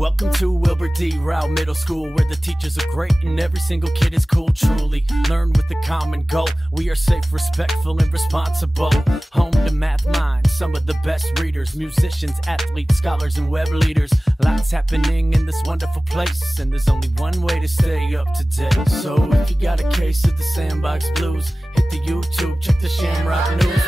Welcome to Wilbur D. Rowe Middle School, where the teachers are great and every single kid is cool. Truly, learn with a common goal. We are safe, respectful, and responsible. Home to math minds, some of the best readers, musicians, athletes, scholars, and web leaders. Lots happening in this wonderful place, and there's only one way to stay up to date. So if you got a case of the sandbox blues, hit the YouTube, check the Shamrock News.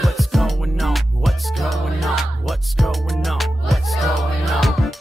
What's going on? What's going on? What's going on? What's going on?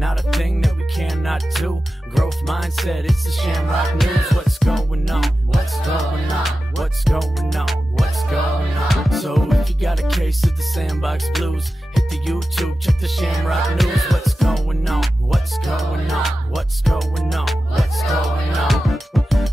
Not a thing that we cannot do. Growth mindset, it's the Shamrock News. What's going on? What's going on? What's going on? What's going on? So if you got a case of the sandbox blues, hit the YouTube, check the Shamrock News. What's going on? What's going on? What's going on? What's going on?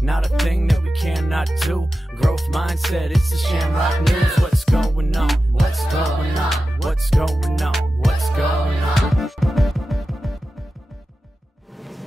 Not a thing that we cannot do. Growth mindset, it's the Shamrock News. What's going on? What's going on? What's going on? What's going on?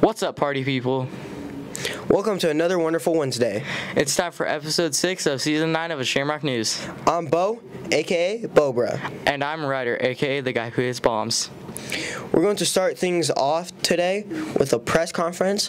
What's up, party people? Welcome to another wonderful Wednesday. It's time for episode 6 of season 9 of Shamrock News. I'm Bo, aka Bobra. And I'm Ryder, aka the guy who hits bombs. We're going to start things off today with a press conference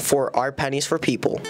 for our pennies for people.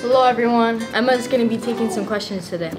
Hello everyone, Emma's going to be taking some questions today.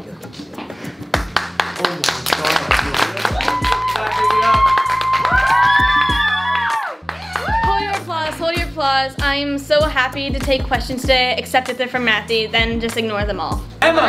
Applause, hold your applause. I'm so happy to take questions today, except if they're from Matthew, then just ignore them all. Emma!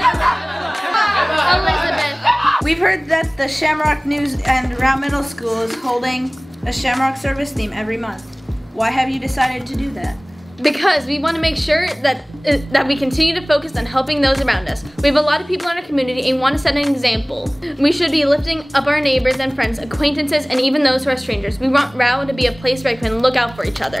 Elizabeth. We've heard that the Shamrock News and Rowe Middle School is holding a Shamrock service theme every month. Why have you decided to do that? Because we want to make sure that uh, that we continue to focus on helping those around us. We have a lot of people in our community and want to set an example. We should be lifting up our neighbors and friends, acquaintances, and even those who are strangers. We want Rowe to be a place where we can look out for each other.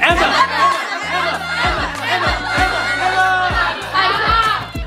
Emma.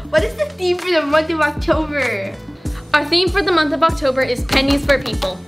What is the theme for the month of October? Our theme for the month of October is pennies for people.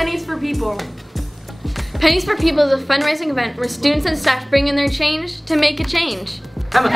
Pennies for People? Pennies for People is a fundraising event where students and staff bring in their change to make a change. Alexis,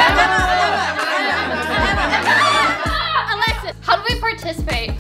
how do we participate?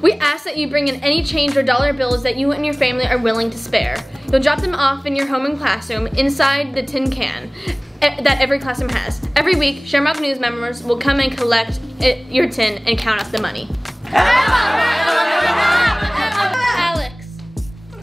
We ask that you bring in any change or dollar bills that you and your family are willing to spare. You'll drop them off in your home and classroom inside the tin can eh, that every classroom has. Every week, Shamrock News members will come and collect it, your tin and count up the money. Alex.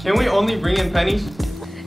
Can we only bring in pennies?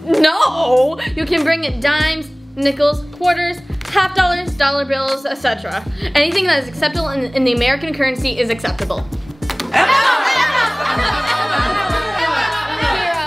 No! You can bring in dimes, nickels, quarters, half dollars, dollar bills, etc. Anything that is acceptable in, in the American currency is acceptable. Kira,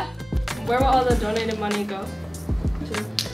Where will all the donated money go?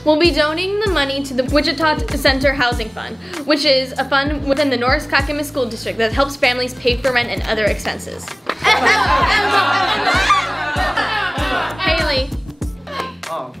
We'll be donating the money to the Wichita Center Housing Fund, which is a fund within the North Clackamas School District that helps families pay for rent and other expenses.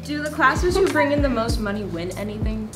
Do the classes who bring in the most money win anything?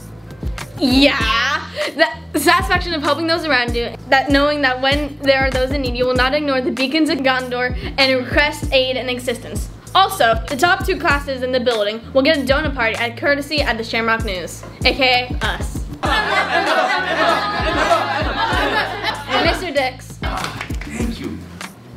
Yeah, the satisfaction of helping those around you, that knowing that when there are those in need, you will not ignore the beacons of Gondor and request aid and assistance. Also, the top two classes in the building will get a donut party at courtesy at the Shamrock News, aka us. Mr. Dix. Thank you.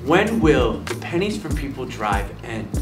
When will the Pennies for People drive end?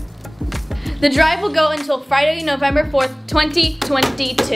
The drive will go until Friday, November 4th, 2022.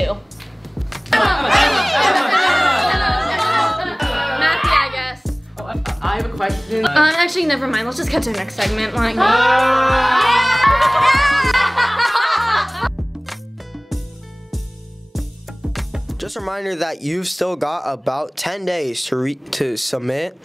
Matthew, I guess. Oh, I, I have a question. Um, actually, never mind. Let's just cut to the next segment. Like, Just a reminder that you've still got about 10 days to re- to submit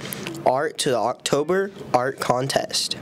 art to the October art contest.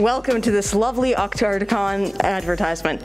Welcome to this lovely Octarticon advertisement.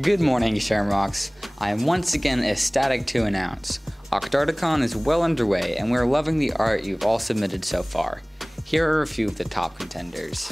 Good morning, Shamrocks. I am once again ecstatic to announce Octarticon is well underway and we're loving the art you've all submitted so far. Here are a few of the top contenders.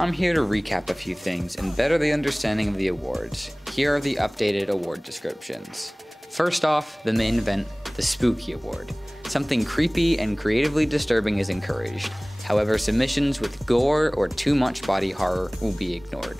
I'm here to recap a few things and better the understanding of the awards. Here are the updated award descriptions. First off, the main event, the Spooky Award. Something creepy and creatively disturbing is encouraged. However, submissions with gore or too much body horror will be ignored.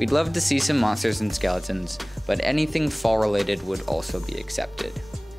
We'd love to see some monsters and skeletons, but anything fall related would also be accepted.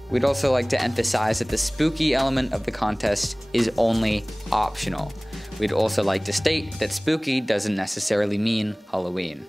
We'd also like to emphasize that the spooky element of the contest is only optional. We'd also like to state that spooky doesn't necessarily mean Halloween.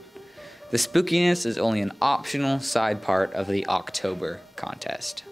The spookiness is only an optional side part of the October contest.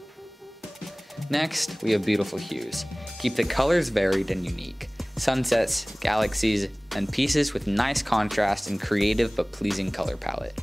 Next, we have beautiful hues. Keep the colors varied and unique. Sunsets, galaxies, and pieces with nice contrast and creative but pleasing color palette.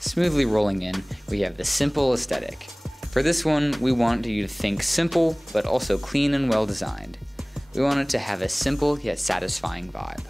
Smoothly rolling in, we have the simple aesthetic. For this one, we want you to think simple, but also clean and well designed. We want it to have a simple yet satisfying vibe.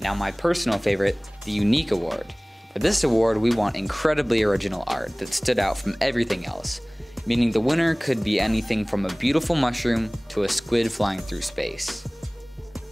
Now my personal favorite, the Unique Award. For this award, we want incredibly original art that stood out from everything else, meaning the winner could be anything from a beautiful mushroom to a squid flying through space.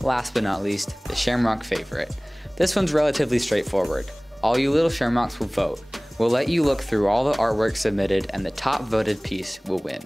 Last but not least, the Shamrock favorite. This one's relatively straightforward. All you little Shamrocks will vote. We'll let you look through all the artwork submitted and the top voted piece will win.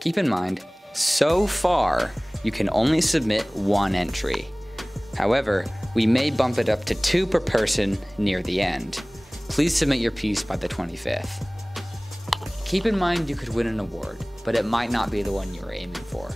Keep in mind, so far, you can only submit one entry. However, we may bump it up to two per person near the end. Please submit your piece by the 25th. Keep in mind you could win an award, but it might not be the one you were aiming for.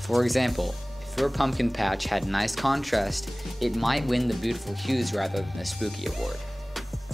For example, if your pumpkin patch had nice contrast, it might win the beautiful hues rather than the spooky award.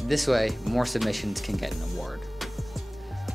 This way, more submissions can get an award.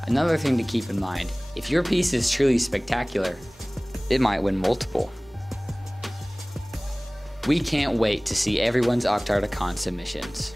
Another thing to keep in mind, if your piece is truly spectacular, it might win multiple. We can't wait to see everyone's Octarticon submissions.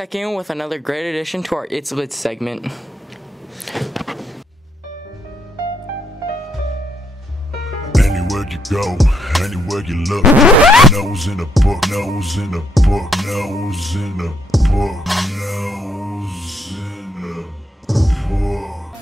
Check in with another great addition to our It's Lit segment. Anywhere you go, anywhere you look, nose in a book, nose in a book, nose in a book, nose in a book.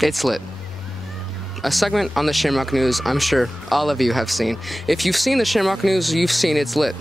It's lit. A segment on the Shamrock News I'm sure all of you have seen. If you've seen the Shamrock News, you've seen It's Lit.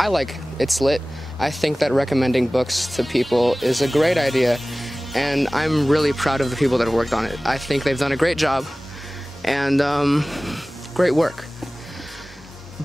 I like It's Lit. I think that recommending books to people is a great idea, and I'm really proud of the people that have worked on it. I think they've done a great job, and um, great work.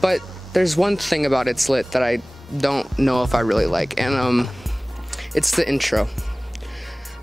But there's one thing about It's Lit that I don't know if I really like, and um, it's the intro.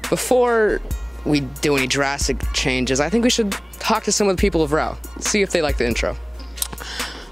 Before we do any drastic changes, I think we should talk to some of the people of Rowe, see if they like the intro.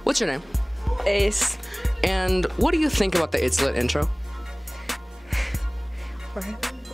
What's your name? Ace. And what do you think about the It's Lit intro? What?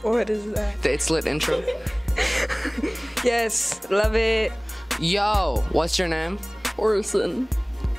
What is that? The It's Lit intro? yes, love it. Yo, what's your name? Orson.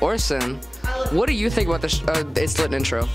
Orson. What do you think about the, sh- uh, the It's Lit intro?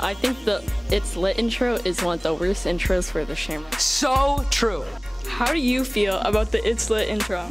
I think the It's Lit intro is one of the worst intros for the Shamrock. So true. How do you feel about the It's Lit intro?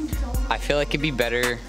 I feel like it'd be better.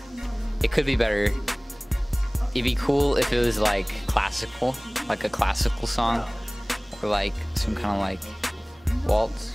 It could be better. It'd be cool if it was like classical, like a classical song, or like some kind of like waltz.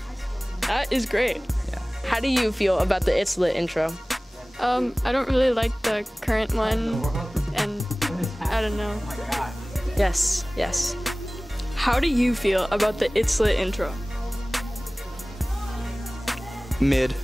That is great. Yeah. How do you feel about the It's Lit intro? Um, I don't really like the current one, and I don't know. Yes, yes. How do you feel about the It's Lit intro? Mid.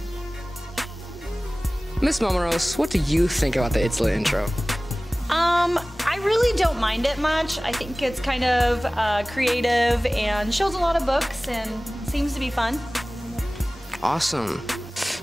Miss Momoros, what do you think about the It's Lit intro? I really don't mind it much. I think it's kind of uh, creative and shows a lot of books and seems to be fun. Awesome.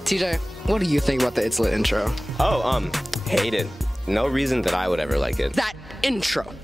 TJ, what do you think about the It's Lit intro? Oh, um, hate it. No reason that I would ever like it. That intro.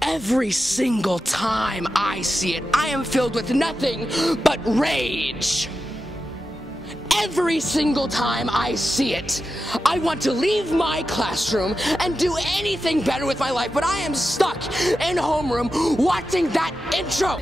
Every single time I see it, I am filled with nothing but rage. Every single time I see it, I want to leave my classroom and do anything better with my life, but I am stuck in homeroom watching that intro.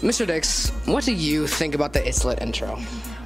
Mr. Dix, what do you think about the It's Lit intro?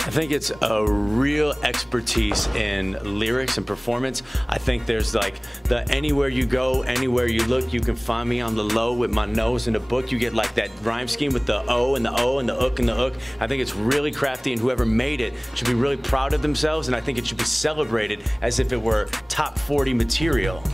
I think it's a real expertise in lyrics and performance. I think there's like the anywhere you go, anywhere you look, you can find me on the low with my nose in a book. You get like that rhyme scheme with the O and the O and the ook and the ook. I think it's really crafty and whoever made it should be really proud of themselves and I think it should be celebrated as if it were top 40 material.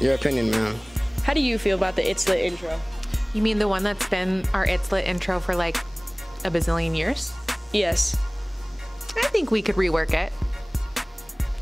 Your opinion, man. How do you feel about the It's Lit intro? You mean the one that's been our It's Lit intro for like a bazillion years? Yes. I think we could rework it.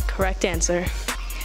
Correct answer.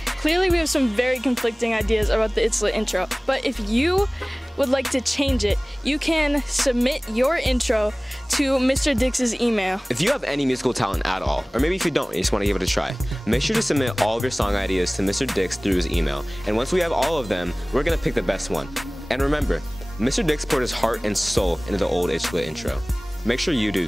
Clearly, we have some very conflicting ideas about the It's Lit intro, but if you would like to change it, you can submit your intro to Mr. Dix's email. If you have any musical talent at all, or maybe if you don't and you just want to give it a try, make sure to submit all of your song ideas to Mr. Dix through his email. And once we have all of them, we're going to pick the best one. And remember, Mr. Dix poured his heart and soul into the old It's Lit intro. Make sure you do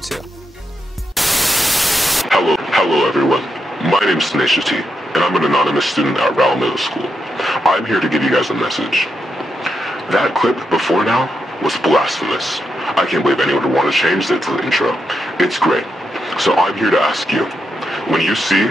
too. Hello, everyone. My name's Tenacious T, and I'm an anonymous student at Rowe Middle School. I'm here to give you guys a message. That clip before now was blasphemous. I can't believe anyone would want to change it to the intro. It's great. So I'm here to ask you, when you see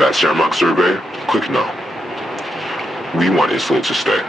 that Shamrock survey, click no. We want It's Lit to stay.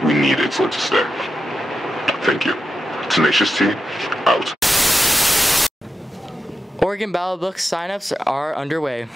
We need It's Lit to stay. Thank you. Tenacious T, out. Oregon Ballot Book signups are underway.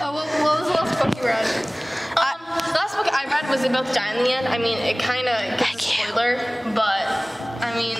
Oh, what, what was the last book you read? Um, the last book I read was about to die in the end. I mean, it kind of gives a spoiler, but I mean,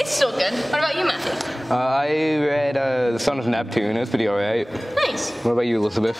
it's still good. What about you, Matthew? Uh, I read uh, The Son of Neptune. It was pretty alright. Nice. What about you, Elizabeth?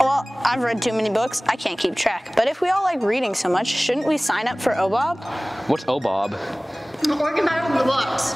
Well, I've read too many books, I can't keep track. But if we all like reading so much, shouldn't we sign up for OBOB? What's OBOB? Oregon Battle of the Books.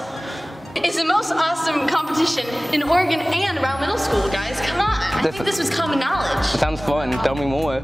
It's the most awesome competition in Oregon and around middle school, guys. Come on. I think this was common knowledge. Sounds fun. Tell me more.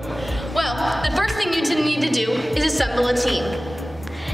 Well, the first thing you need to do is assemble a team.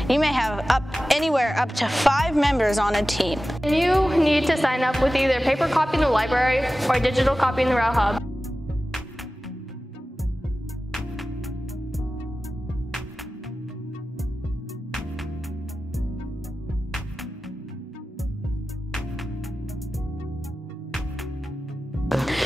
You may have up anywhere up to five members on a team. You need to sign up with either paper copy in the library or digital copy in the Rowe Hub.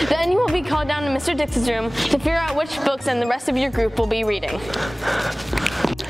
Then you will be called down to Mr. Dix's room to figure out which books and the rest of your group will be reading.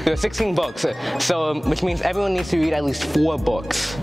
There are 16 books, so um, which means everyone needs to read at least four books.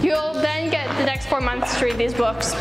You'll then get the next four months to read these books.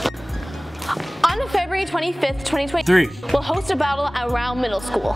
On February 25th, 2023, we'll host a battle around Middle School.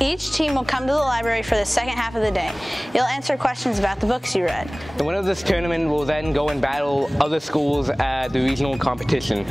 Each team will come to the library for the second half of the day. You'll answer questions about the books you read. The winner of this tournament will then go and battle other schools at the regional competition.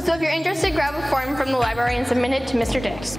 So if you're interested, grab a form from the library and submit it to Mr. Dix.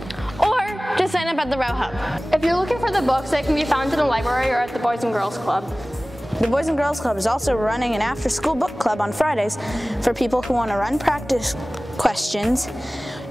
Or just sign up at the Rowe Hub. If you're looking for the books, they can be found in the library or at the Boys and Girls Club. The Boys and Girls Club is also running an after-school book club on Fridays for people who want to run practice questions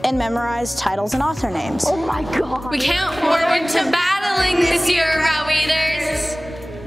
and memorize titles and author names. Oh my god. We can't forward to battling this year, Rowe Readers.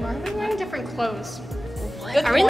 Why are we wearing different clothes? Are we?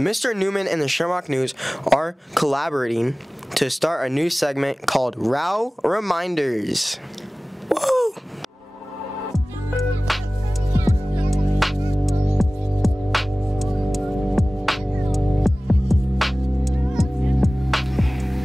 Mr. Newman and the Shamrock News are collaborating to start a new segment called Rowe Reminders. Woo!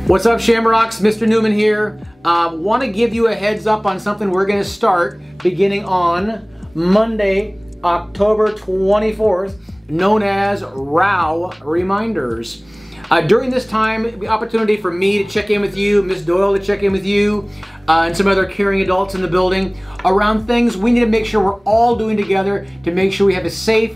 What's up, Shamrocks? Mr. Newman here. Uh, Want to give you a heads up on something we're going to start beginning on Monday, October 24th, known as Rowe Reminders. Uh, during this time, the opportunity for me to check in with you, Miss Doyle to check in with you, uh, and some other caring adults in the building around things we need to make sure we're all doing together to make sure we have a safe,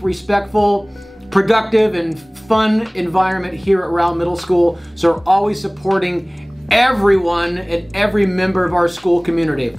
respectful, productive, and fun environment here at Rowe Middle School. So we're always supporting everyone and every member of our school community.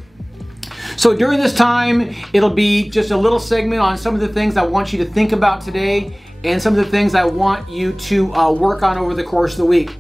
So during this time, it'll be just a little segment on some of the things I want you to think about today and some of the things I want you to uh, work on over the course of the week.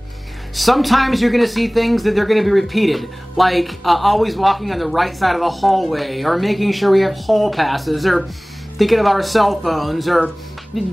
Sometimes you're going to see things that they're going to be repeated, like uh, always walking on the right side of the hallway, or making sure we have hall passes, or thinking about our cell phones, or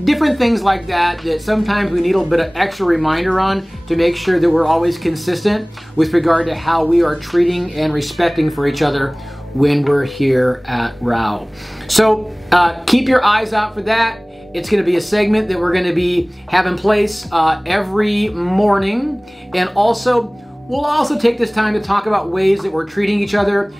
different things like that that sometimes we need a little bit of extra reminder on to make sure that we're always consistent with regard to how we are treating and respecting for each other when we're here at Rowe. So uh, keep your eyes out for that. It's going to be a segment that we're going to be having place uh, every morning. And also, we'll also take this time to talk about ways that we're treating each other,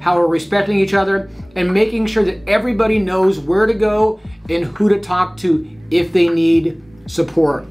how we're respecting each other, and making sure that everybody knows where to go and who to talk to if they need support.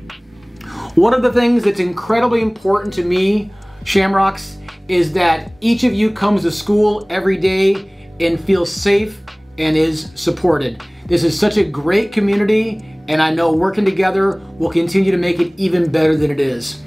One of the things that's incredibly important to me, Shamrocks, is that each of you comes to school every day and feels safe and is supported. This is such a great community, and I know working together will continue to make it even better than it is.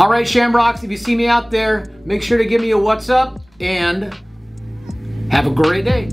All right, Shamrocks, if you see me out there, make sure to give me a what's up and have a great day.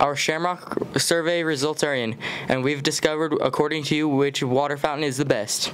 Our Shamrock survey results are in, and we've discovered, according to you, which water fountain is the best.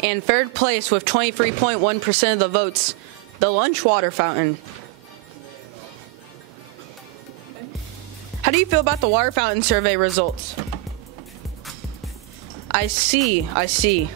In third place with 23.1% of the votes, the lunch water fountain. How do you feel about the water fountain survey results? I see, I see.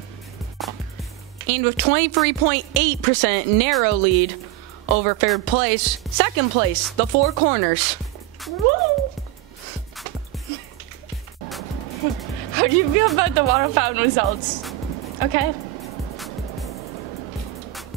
And with 23.8% narrow lead over third place, second place, the Four Corners. Woo! How do you feel about the water fountain results? Okay.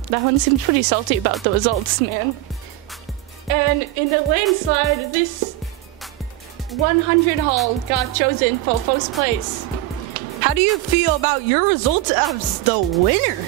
That one seems pretty salty about the results, man. And in the landslide, this 100 hall got chosen for first place. How do you feel about your results as the winner?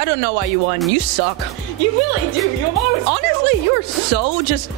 I don't know why you won. You suck. You really do. You're always Honestly, you're so just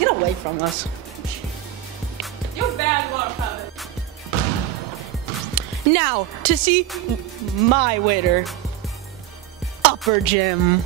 get away from us. You're bad, fountain. Now, to see my winner, Upper Gym.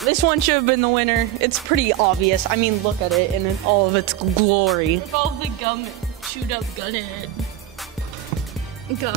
This one should have been the winner. It's pretty obvious. I mean, look at it in all of its glory. With all the gum chewed up gun in it. Gum.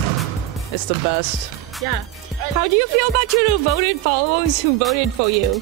It's the best. Yeah. How do you feel about your devoted followers who voted for you?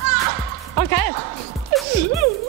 Ah. Okay.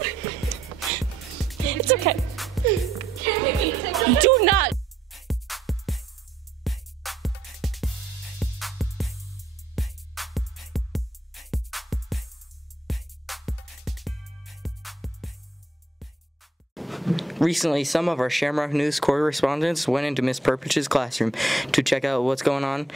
Recently, some of our Shamrock News correspondents went into Miss Purpich's classroom to check out what's going on.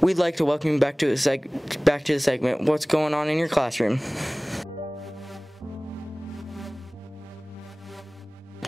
We'd like to welcome you back to the seg- back to the segment. What's going on in your classroom?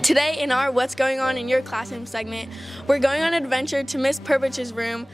Today, in our What's Going On in Your Classroom segment, we're going on an adventure to Miss Purpich's room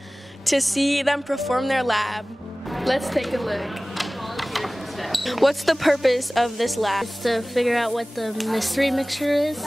to see them perform their lab. Let's take a look. What's the purpose of this lab? It's to figure out what the mystery mixture is.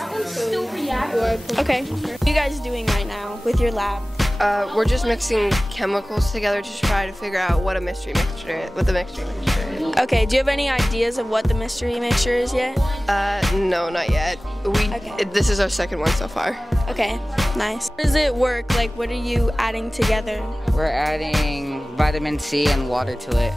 Okay. What are you guys doing right now with your lab? Uh, we're just mixing chemicals together to try to figure out what a mystery mixture is, what the mystery mixture is. Okay, do you have any ideas of what the mystery mixture is yet? Uh, no, not yet. We it, this is our second one so far. Okay, nice. How does it work? Like, what are you adding together? We're adding vitamin C and water to it.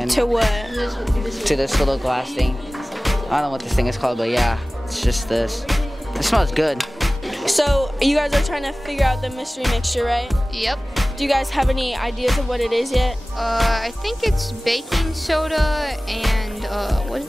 And To what? To this little glass thing. I don't know what this thing is called, but yeah, it's just this. It smells good. So, you guys are trying to figure out the mystery mixture, right? Yep. Do you guys have any ideas of what it is yet? Uh, I think it's baking soda and uh, what?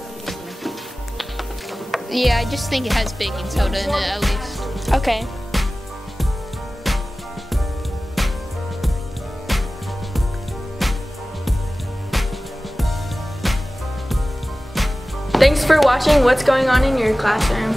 Yeah, I just think it has baking soda in it at least. Okay. Thanks for watching What's Going On in Your Classroom.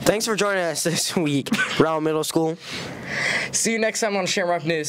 Thanks for joining us this week, Rowe Middle School. See you next time on Shamrock News.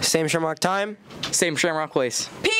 Same Shamrock time. Same Shamrock place. Peace! Peace.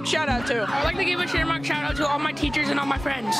Shamrock shout out to? I'd like to give a Shamrock shout out to all my teachers and all my friends.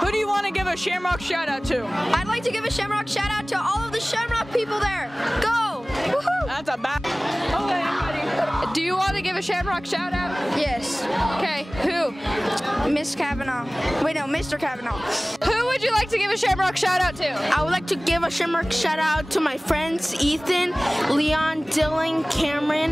Who do you want to give a Shamrock shout out to? I'd like to give a Shamrock shout out to all of the Shamrock people there. Go! Woohoo! That's a bad. Okay, Do you want to give a Shamrock shout out? Yes. Okay, who? Miss Kavanaugh. Wait, no, Mr. Kavanaugh. Who would you like to give a Shamrock shout out to? I would like to give a Shamrock shout out to my friends Ethan, Leon, Dylan, Cameron.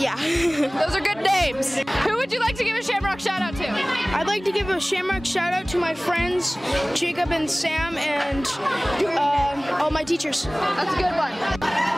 Yeah. Those are good names. Who would you like to give a Shamrock shout out to? I'd like to give a Shamrock shout out to my friends Jacob and Sam and uh, all my teachers. That's a good one.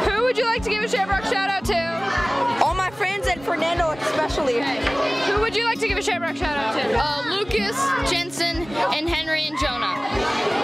Who would you like to give a Shamrock shout out to? All my friends and Fernando especially. Who would you like to give a Shamrock shout out to? Uh, Lucas, Jensen, and Henry and Jonah.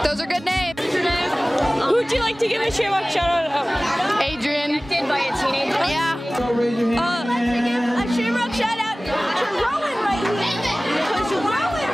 Those are good names. Who would you like to give a Shamrock shout out? Oh. Adrian. by a teenager. Yeah. Uh, to give a Shamrock shout out to Rowan right here. Because Rowan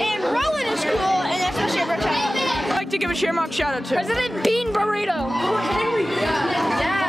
and Rowan is cool, and that's my Shamrock shout out. I'd like to give a Shamrock shout out to. President Bean Burrito. Oh, Henry. Yeah.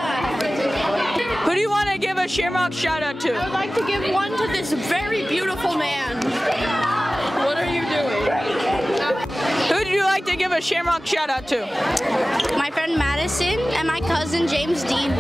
Who do you want to a Shamrock shout out to? I would like to give one to this very beautiful man. What are you doing? Who do you like to give a Shamrock shout out to? My friend Madison and my cousin James Dean.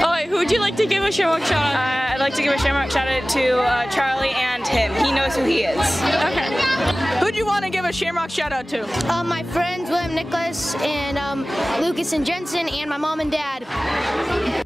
Oh wait, who would you like to give a Shamrock shout out? Uh, I'd like to give a Shamrock shout out to uh, Charlie and him. He knows who he is. Okay. Who do you want to give a Shamrock shout out to? Uh, my friends William Nicholas and um, Lucas and Jensen and my mom and dad.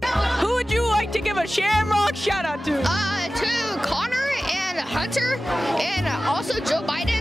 Give a Shamrock shout out to? Uh, to Connor and Hunter and also Joe Biden.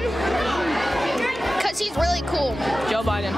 Because he's really cool. Joe Biden.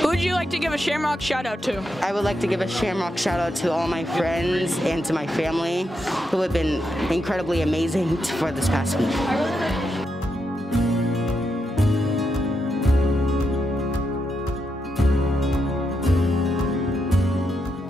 Who would you like to give a Shamrock shout out to? I would like to give a shamrock shout out to all my friends and to my family who have been incredibly amazing for this past week.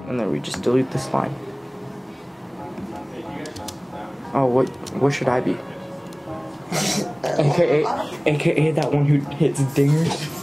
And then we just delete this line. Oh, what what should I be? AKA AKA that one who hits dingers.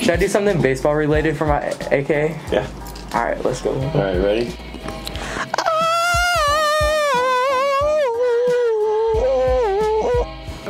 Should I do something baseball related for my AKA? Yeah. Alright, let's go. Alright, ready?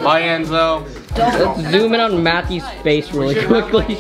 Bye, Enzo. Let's zoom in on Matthew's face really quickly.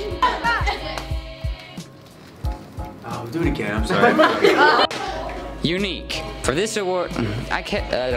Oh, do it again. I'm sorry. Unique. For this award, I can't. Uh,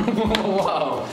Whoa.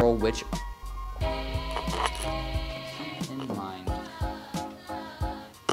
Roll which in mind.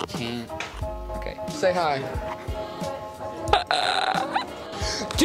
Can't. Okay. Say hi.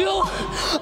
Do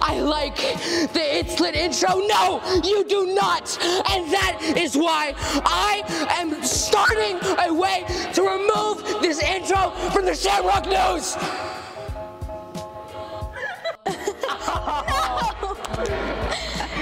I like the It's Lit intro? No, you do not. And that is why I am starting a way to remove this intro from the Shamrock News.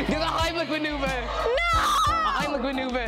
Do the Heimlich maneuver. No! Heimlich maneuver.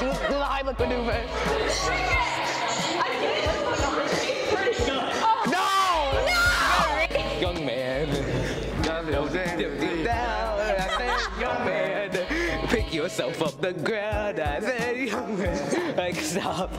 Do, do the Heimlich maneuver. Yourself up the ground. I said, young man. Like, stop.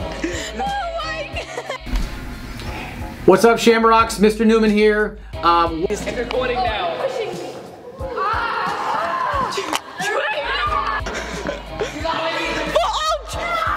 What's up, Shamrocks? Mr. Newman here. Um, recording now.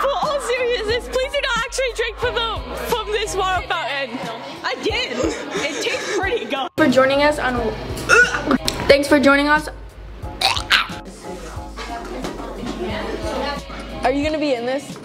For all, seriousness, please do not actually drink from the from this water fountain. I did. It tastes pretty good. For joining us on. Thanks for joining us. Are you gonna be in this?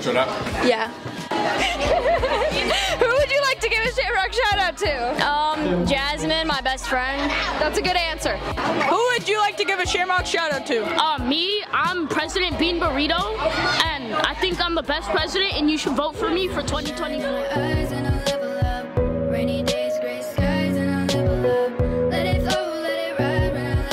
Shut up. Yeah. Who would you like to give a Shamrock shout out to? Um, Jasmine, my best friend. That's a good answer. Who would you like to give a Shamrock shout out to? Uh, me, I'm President Bean Burrito, and I think I'm the best president, and you should vote for me for 2024.